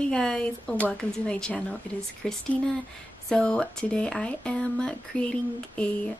Hey guys, welcome to my channel. It is Christina. So today I am creating a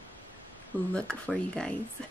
look for you guys.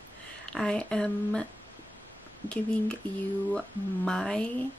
I am giving you my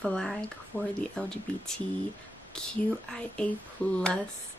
flag for the LGBTQIA plus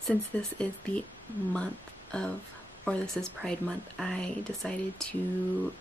since this is the month of or this is Pride Month I decided to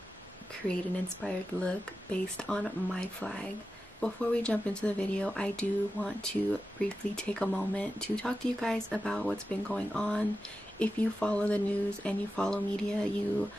create an inspired look based on my flag before we jump into the video, I do want to briefly take a moment to talk to you guys about what's been going on. If you follow the news and you follow media, you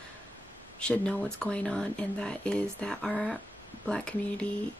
should know what's going on, and that is that our black community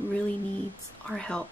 really needs our help.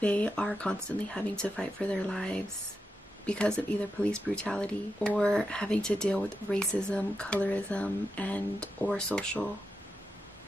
They are constantly having to fight for their lives because of either police brutality or having to deal with racism, colorism, and or social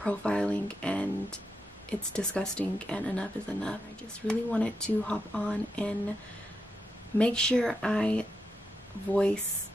profiling and it's disgusting and enough is enough. I just really wanted to hop on and make sure I voice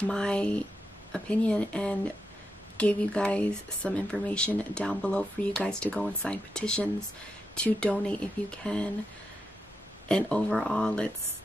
my opinion and gave you guys some information down below for you guys to go and sign petitions to donate if you can and overall let's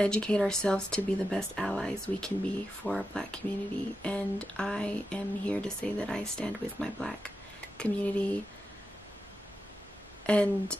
educate ourselves to be the best allies we can be for our black community. And I am here to say that I stand with my black community. And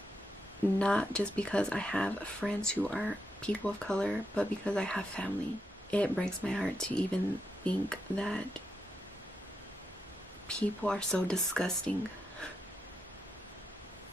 not just because I have friends who are people of color but because I have family. It breaks my heart to even think that people are so disgusting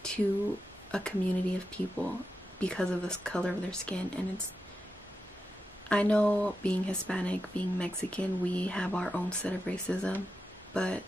to a community of people because of the color of their skin. And it's I know being Hispanic, being Mexican, we have our own set of racism, but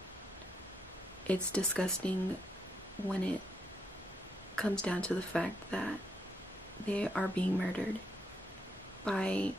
it's disgusting when it comes down to the fact that they are being murdered by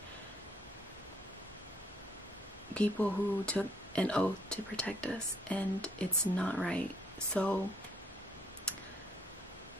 people who took an oath to protect us and it's not right. So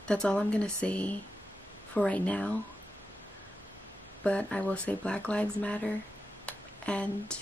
that's all I'm going to say for right now but I will say Black Lives Matter and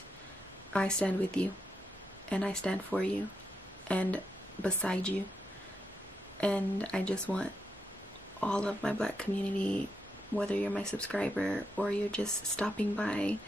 I stand with you and I stand for you and beside you and I just want all of my black community whether you're my subscriber or you're just stopping by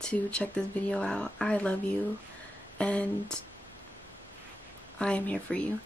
to check this video out I love you and I am here for you.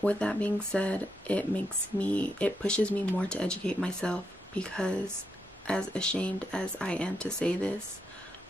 With that being said it makes me it pushes me more to educate myself because as ashamed as I am to say this,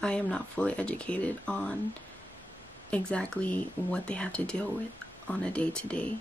I am not fully educated on exactly what they have to deal with on a day-to-day -day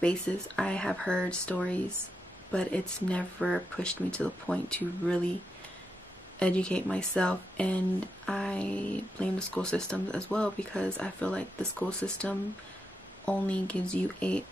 basis. I have heard stories, but it's never pushed me to the point to really educate myself and I blame the school systems as well because I feel like the school system only gives you a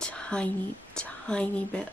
tiny tiny bit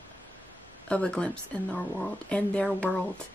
of a glimpse in their world in their world.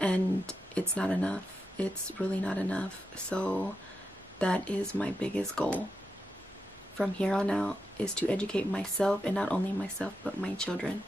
And it's not enough. It's really not enough. So that is my biggest goal from here on out is to educate myself and not only myself but my children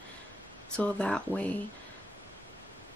so that way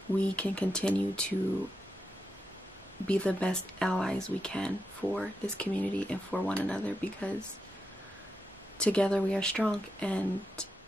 we can continue to be the best allies we can for this community and for one another because together we are strong and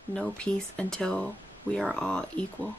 no peace until we are all equal.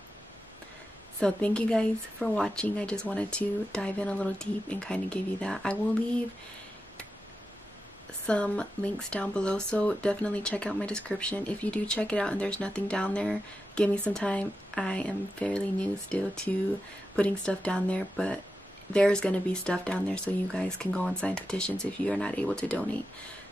So thank you guys for watching. I just wanted to dive in a little deep and kind of give you that. I will leave some links down below so definitely check out my description if you do check it out and there's nothing down there give me some time i am fairly new still to putting stuff down there but there's going to be stuff down there so you guys can go and sign petitions if you are not able to donate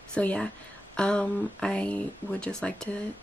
so yeah um i would just like to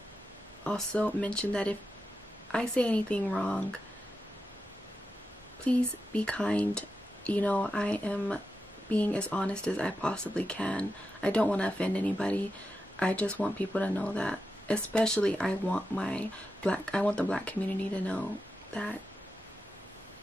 also mention that if I say anything wrong, please be kind. You know, I am being as honest as I possibly can. I don't want to offend anybody. I just want people to know that especially I want my black I want the black community to know that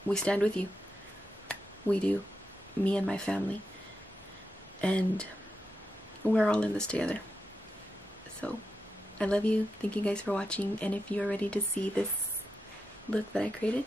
we stand with you. We do. Me and my family. And we're all in this together. I love you. Thank you guys for watching. And if you're ready to see this look that I created,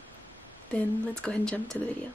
then let's go ahead and jump to the video.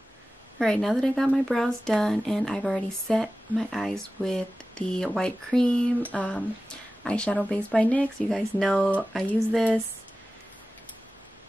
Alright, now that I got my brows done and I've already set my eyes with the white cream, um, eyeshadow base by NYX. You guys know I use this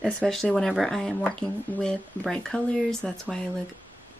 especially whenever I am working with bright colors. That's why I look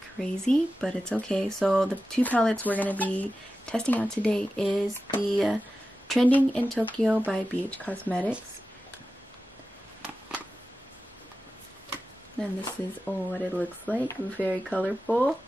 crazy, but it's okay. So the two palettes we're going to be testing out today is the Trending in Tokyo by BH Cosmetics. And this is what it looks like. Very colorful.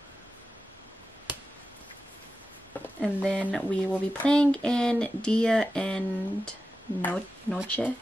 And then we will be playing in Dia and no Noche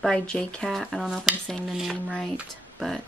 by JCat. I don't know if I'm saying the name right, but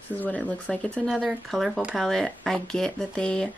this is what it looks like. It's another colorful palette. I get that they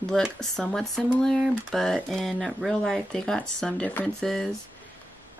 look somewhat similar, but in real life they got some differences.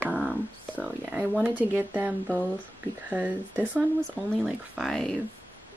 Um, so yeah, I wanted to get them both because this one was only like five,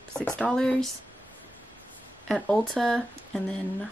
six dollars at Ulta, and then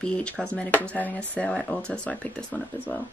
BH Cosmetics was having a sale at Ulta, so I picked this one up as well.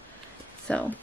So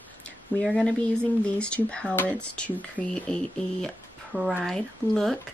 we are going to be using these two palettes to create a, a pride look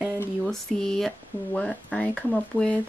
and you will see what I come up with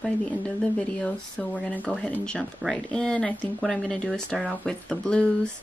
by the end of the video. So we're gonna go ahead and jump right in. I think what I'm gonna do is start off with the blues.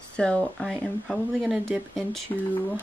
So I am probably gonna dip into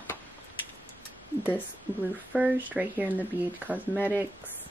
this blue first right here in the BH Cosmetics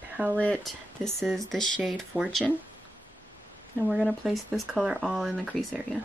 palette. This is the shade Fortune. And we're gonna place this color all in the crease area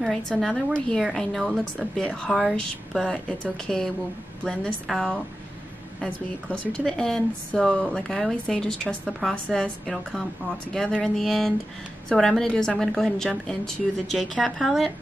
Alright, so now that we're here, I know it looks a bit harsh, but it's okay. We'll blend this out as we get closer to the end. So like I always say, just trust the process. It'll come all together in the end. So what I'm going to do is I'm going to go ahead and jump into the JCat palette.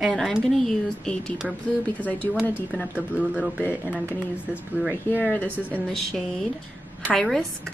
And I'm going to use a deeper blue because I do want to deepen up the blue a little bit. And I'm going to use this blue right here. This is in the shade High Risk.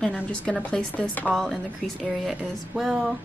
And I'm just going to place this all in the crease area as well.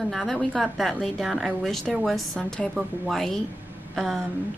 So now that we got that laid down, I wish there was some type of white um,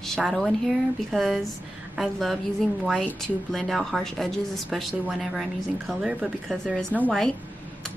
shadow in here because I love using white to blend out harsh edges, especially whenever I'm using color. But because there is no white,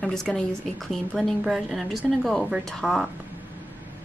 I'm just going to use a clean blending brush and I'm just going to go over top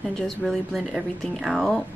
and just really blend everything out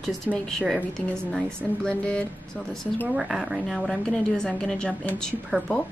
just to make sure everything is nice and blended. So this is where we're at right now. What I'm going to do is I'm going to jump into purple.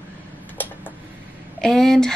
And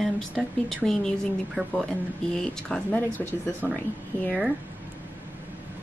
am stuck between using the purple and the BH Cosmetics, which is this one right here.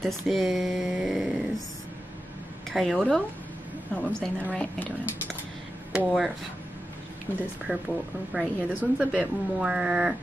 This is Kyoto. Oh, I'm saying that right. I don't know. Or this purple right here. This one's a bit more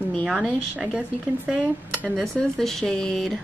neonish, I guess you can say. And this is the shade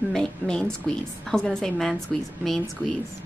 Main, main Squeeze. I was going to say Man Squeeze. Main Squeeze.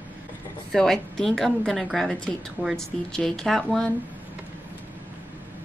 So I think I'm going to gravitate towards the JCat one.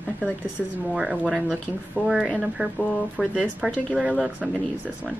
I feel like this is more of what I'm looking for in a purple for this particular look. So I'm going to use this one.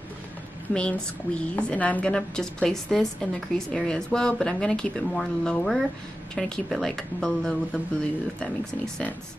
Main Squeeze. And I'm going to just place this in the crease area as well. But I'm going to keep it more lower. I'm trying to keep it like below the blue if that makes any sense.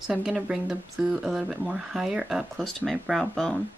So I'm going to bring the blue a little bit more higher up close to my brow bone.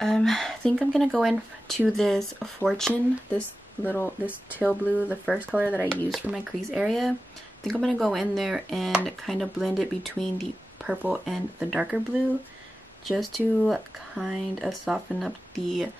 Um, I think I'm going to go in to this Fortune, this little, this teal blue, the first color that I used for my crease area. I think I'm going to go in there and kind of blend it between the purple and the darker blue just to kind of soften up the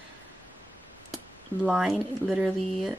line. It literally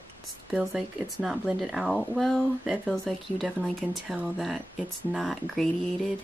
feels like it's not blended out well. It feels like you definitely can tell that it's not gradiated.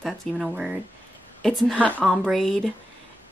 That's even a word. It's not ombre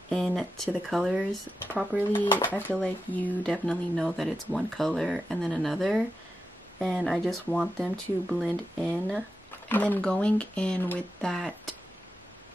into the colors properly. I feel like you definitely know that it's one color and then another. And I just want them to blend in. And then going in with that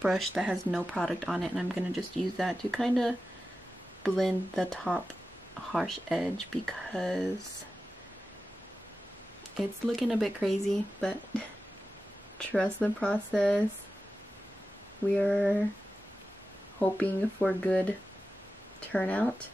brush that has no product on it and I'm going to just use that to kind of blend the top harsh edge because it's looking a bit crazy but trust the process. We are hoping for good turnout.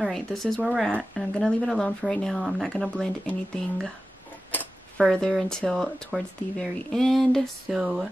Alright, this is where we're at, and I'm to leave it alone for right now. I'm not to blend anything further until towards the very end, so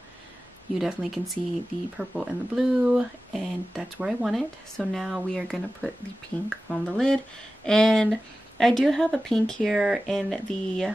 you definitely can see the purple and the blue, and that's where I want it. So now we are going to put the pink on the lid, and I do have a pink here in the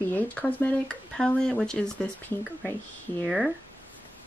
BH Cosmetic palette, which is this pink right here.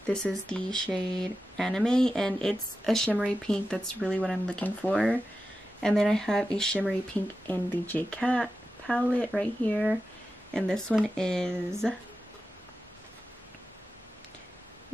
This is the shade Anime and it's a shimmery pink. That's really what I'm looking for. And then I have a shimmery pink in the J Cat palette right here. And this one is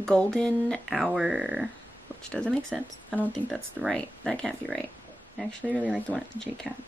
Golden Hour, which doesn't make sense. I don't think that's the right. That can't be right. I actually really like the one at the J Cat.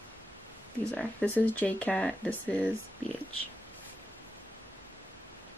These are. This is J Cat. This is BH.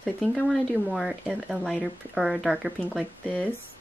So I think I want to do more of a lighter or a darker pink like this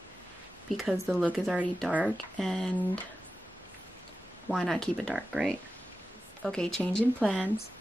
because the look is already dark and why not keep it dark, right? Okay, changing plans.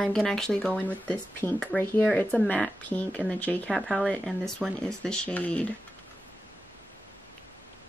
I'm gonna actually go in with this pink right here. It's a matte pink in the J Cat palette and this one is the shade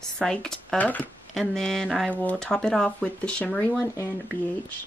Psyched Up. And then I will top it off with the shimmery one in BH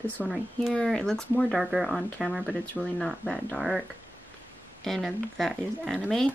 this one right here it looks more darker on camera but it's really not that dark and that is anime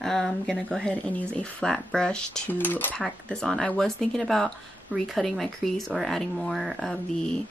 I'm gonna go ahead and use a flat brush to pack this on I was thinking about recutting my crease or adding more of the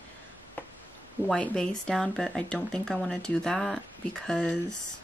white base down but I don't think I want to do that because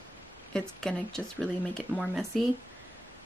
it's gonna just really make it more messy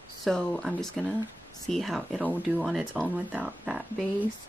so I'm just gonna see how it'll do on its own without that base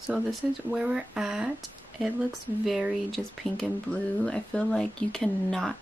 so this is where we're at. It looks very just pink and blue. I feel like you cannot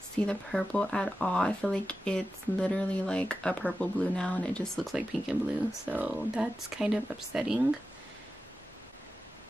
see the purple at all. I feel like it's literally like a purple blue now and it just looks like pink and blue. So that's kind of upsetting.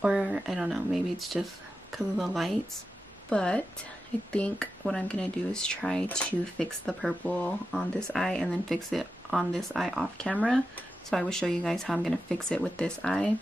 Or I don't know, maybe it's just because of the lights. But I think what I'm to do is try to fix the purple on this eye and then fix it on this eye off camera. So I will show you guys how I'm to fix it with this eye.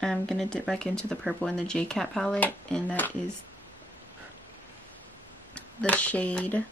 I'm to dip back into the purple in the J Cat palette and that is the shade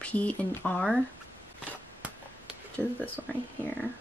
P and R which is this one right here.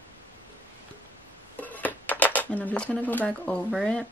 And I'm just going to go back over it.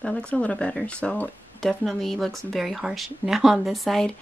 That looks a little better. So definitely looks very harsh now on this side.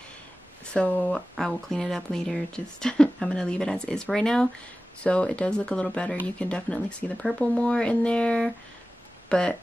So I will clean it up later. Just I'm gonna leave it as is right now. So it does look a little better. You can definitely see the purple more in there but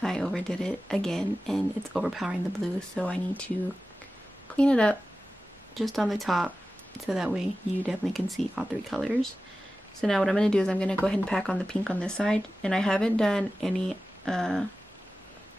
I overdid it again and it's overpowering the blue so I need to clean it up just on the top so that way you definitely can see all three colors so now what I'm going to do is I'm going to go ahead and pack on the pink on this side and I haven't done any uh,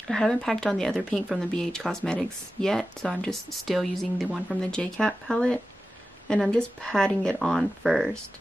I haven't packed on the other pink from the BH Cosmetics yet, so I'm just still using the one from the J Cat palette. And I'm just patting it on first.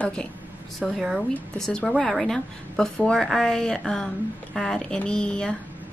Okay, so here are we. This is where we're at right now. Before I um, add any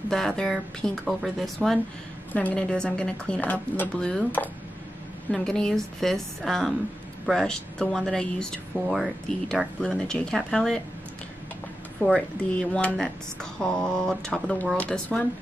the other pink over this one, what I'm to do is I'm to clean up the blue. And I'm to use this um, brush, the one that I used for the dark blue in the J Cat palette for the one that's called Top of the World, this one.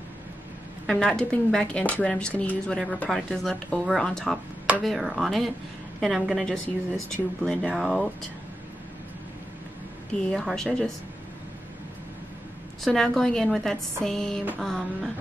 I'm not dipping back into it. I'm just to use whatever product is left over on top of it or on it. And I'm to just use this to blend out the harsh edges. So now going in with that same um,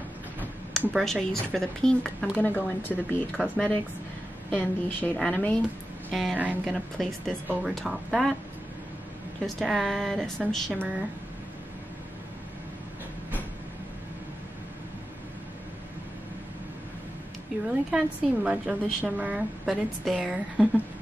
brush I used for the pink, I'm going to go into the BH Cosmetics in the shade Anime. And I'm going to place this over top that just to add some shimmer You really can't see much of the shimmer, but it's there.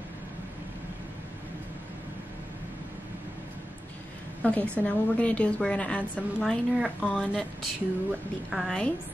okay, so now what we're going to do is we're going to add some liner on to the eyes.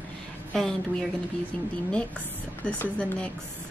And we are going to be using the NYX. This is the NYX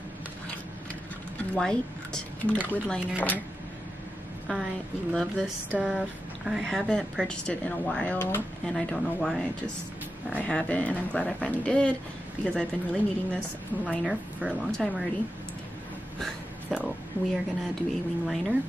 White Liquid Liner. I love this stuff. I haven't purchased it in a while and I don't know why I just I haven't and I'm glad I finally did because I've been really needing this liner for a long time already so we are gonna do a wing liner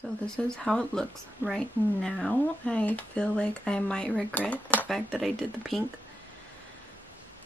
So this is how it looks right now. I feel like I might regret the fact that I did the pink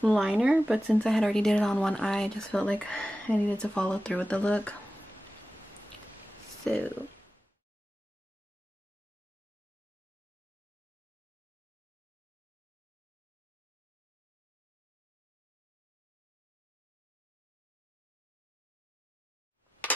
liner, but since I had already did it on one eye, I just felt like I needed to follow through with the look. So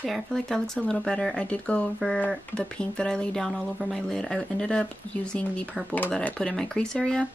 there i feel like that looks a little better. I did go over the pink that i laid down all over my lid. I ended up using the purple that i put in my crease area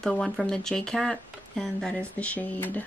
the one from the jcat and that is the shade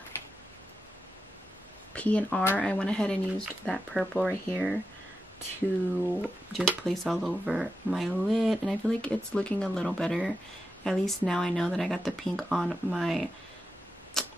p and r. I went ahead and used that purple right here to just place all over my lid and i feel like it's looking a little better. At least now i know that i got the pink on my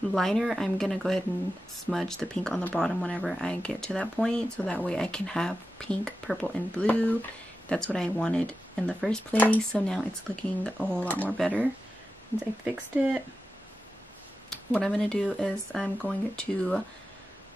liner I'm gonna go ahead and smudge the pink on the bottom whenever I get to that point so that way I can have pink purple and blue. That's what I wanted in the first place so now it's looking a whole lot more better. Since I fixed it what I'm gonna do is I'm going to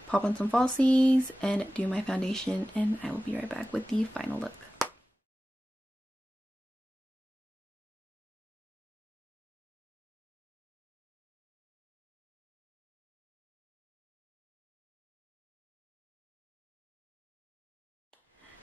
pop on some falsies and do my foundation and I will be right back with the final look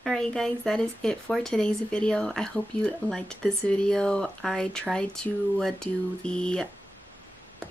Alright guys, that is it for today's video. I hope you liked this video. I tried to uh, do the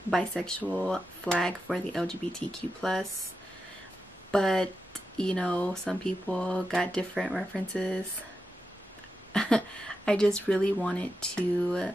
bisexual flag for the LGBTQ+, plus, but you know, some people got different references. I just really wanted to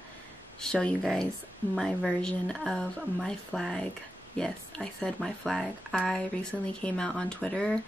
show you guys my version of my flag. Yes, I said my flag. I recently came out on Twitter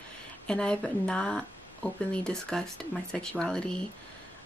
and I've not openly discussed my sexuality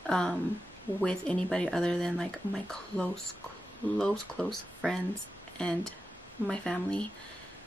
um, with anybody other than like my close, close, close friends and my family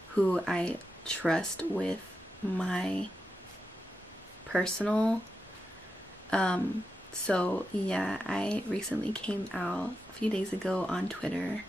who I trust with my personal um so yeah I recently came out a few days ago on Twitter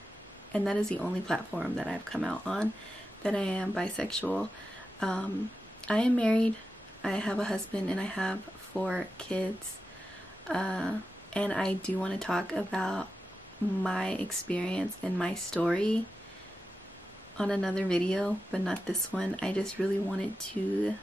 and that is the only platform that I've come out on that I am bisexual. Um I am married I have a husband and I have four kids. Uh, and I do want to talk about my experience and my story on another video, but not this one. I just really wanted to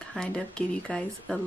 kind of give you guys a,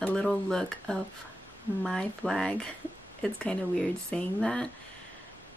a little look of my flag. it's kind of weird saying that.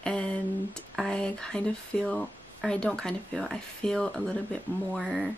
And I kind of feel, or I don't kind of feel, I feel a little bit more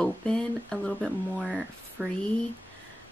open, a little bit more free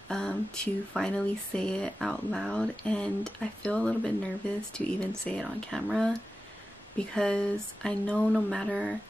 um, to finally say it out loud. And I feel a little bit nervous to even say it on camera because I know no matter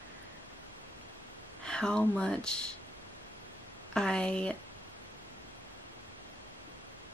how much I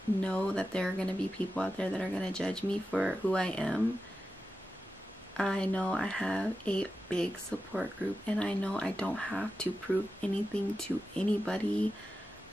know that there are going to be people out there that are going to judge me for who I am I know I have a big support group and I know I don't have to prove anything to anybody.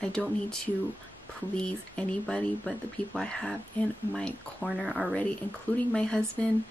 I don't need to please anybody but the people I have in my corner already, including my husband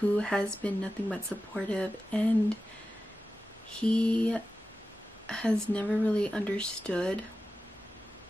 who has been nothing but supportive and he has never really understood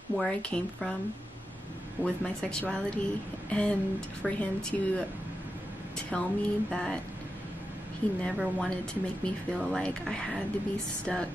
where I came from with my sexuality and for him to tell me that he never wanted to make me feel like I had to be stuck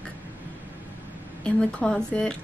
in the closet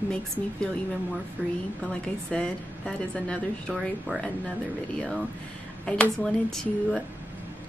makes me feel even more free but like I said that is another story for another video I just wanted to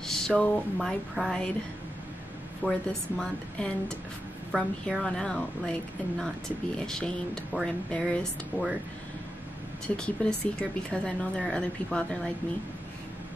show my pride for this month and from here on out like and not to be ashamed or embarrassed or to keep it a secret because I know there are other people out there like me.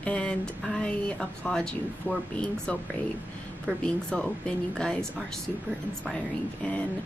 And I applaud you for being so brave, for being so open. You guys are super inspiring and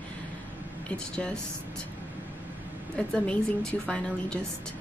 it's just it's amazing to finally just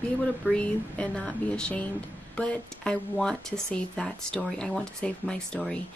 be able to breathe and not be ashamed. But I want to save that story. I want to save my story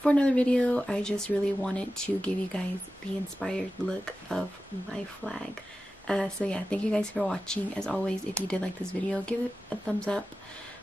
for another video. I just really wanted to give you guys the inspired look of my flag. Uh, so yeah, thank you guys for watching. As always, if you did like this video, give it a thumbs up.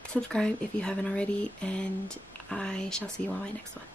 Subscribe if you haven't already. And I shall see you on my next one.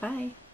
Bye.